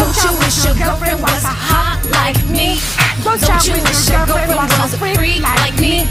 Don't you wish your girlfriend was hot like me? Don't you wish your girlfriend was a freak like me?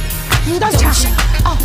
Don't you? Oh.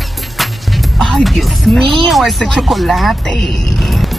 Ay, Dios mío, ese chocolate.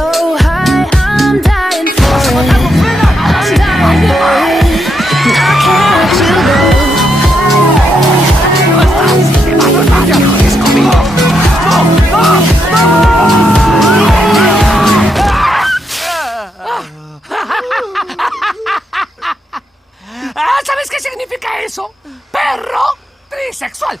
¿Sabes qué significa eso? Perro trisexual.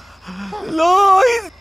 Lloyd!